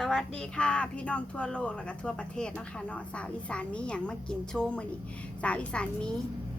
สวัสดีค่ะ พี่น้องทั่วโลกแล้วก็ทั่วประเทศเนาะค่ะเนาะสาวอีสานมีอย่างมากินโชว์มือนี้สาวอีสานมี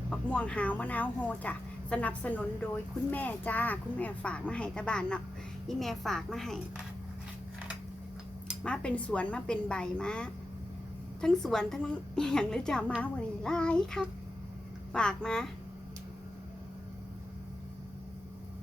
บักม่วงหาวมะนาวโฮจ้ะสนับสนุนโดยคุณแม่จ้า คุณแม่ฝากมาให้ตะบานเนาะอีแม่ฝากมาให้มาเป็นสวนมาเป็นใบมาทั้งสวนทั้งอย่างเลยจ้ามาวันนี้หลายครับฝากมา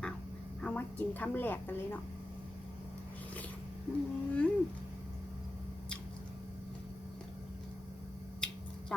เอาเอามากินคำแรกกันเลยเนาะอืม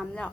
จำแล้ว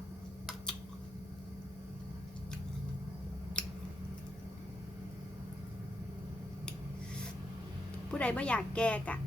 ผู้ใดไม่อยากแก้กะ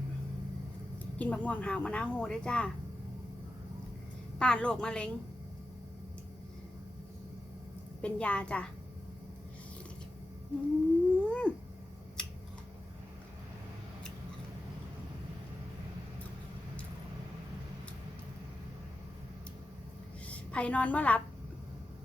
กินมะม่วงหาวมะนาวโฮได้จ้าต้านโรคมะเร็ง เป็นยาจ้ะ อืม ไผนอนเมื่อรับ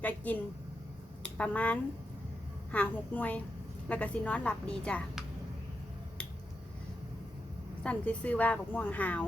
ก็กินประมาณหาหกหน่วย แล้วก็สินอนหลับดีจ้ะสั่นซื้อว่าบอกม่วงหาว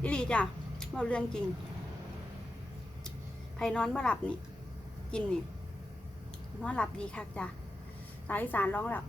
อีหลีจ้ะเว่าเรื่องจริงไผนอนเมื่อหลับนี่ กินนี่นอนหลับดีคักจ้ะสาวอีสานร้องแล้ว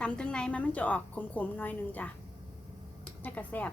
ตำตึงในมันมันจะออกขมๆหน่อยนึงจ้ะแต่กระแซบ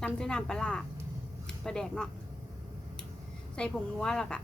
ตำด้วยน้ำปลาร้าปลาแดกเนาะ ใส่ผงนัวแล้วก็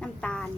น้ำตาล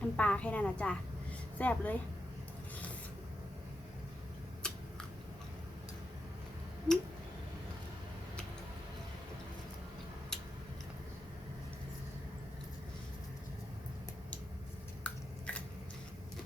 น้ำปลาแค่นั้นนะจ้ะแซ่บเลย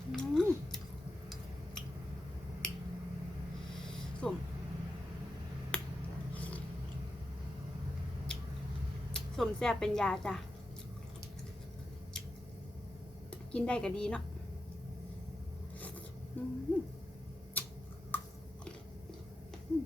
อืมสุ่ม สมแซ่บเป็นยาจ้ะ กินได้ก็ดีเนาะอืมอืม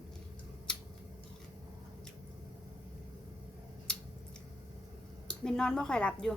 เป็นนอนไม่ค่อยหลับอยู่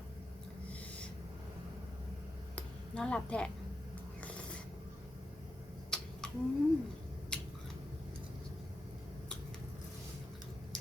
นอนหลับแทะ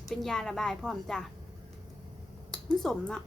เป็นยาระบายพร้อมจ้ะ มันสมเนาะ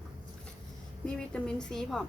มีวิตามินซีพร้อม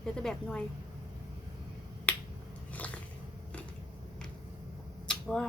เดี๋ยวจะแบบหน่อยว้า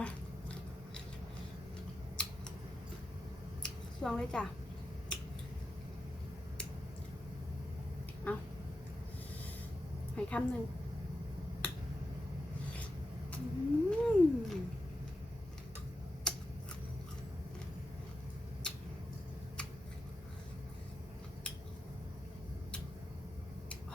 ช่วงเลยจ้ะ เอาให้คำหนึ่ง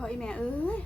พออีแม่เอ้ย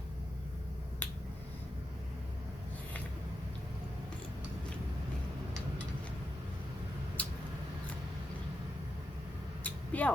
เปรี้ยว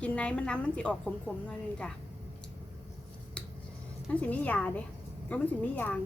กินในมันน้ำมันสิออกขมๆหน่อยนึงจ้ะมันสิมียาเด้แล้วมันสิมียาง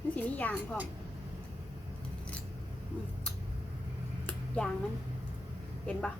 มันสิมียางพร้อมยางมัน เห็นปะ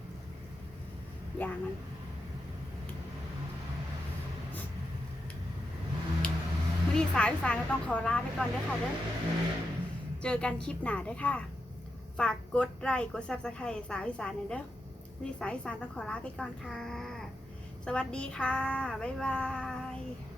ยางมันวันนี้สายสารก็ต้องขอลาไปก่อนเด้อค่ะเด้อ เจอกันคลิปหน้าเด้อค่ะ ฝากกดไลค์กดซับสไครต์สาวอีสานหน่อยเด้อ รีสายอีสานต้องขอลาไปก่อนค่ะ สวัสดีค่ะ บ๊ายบาย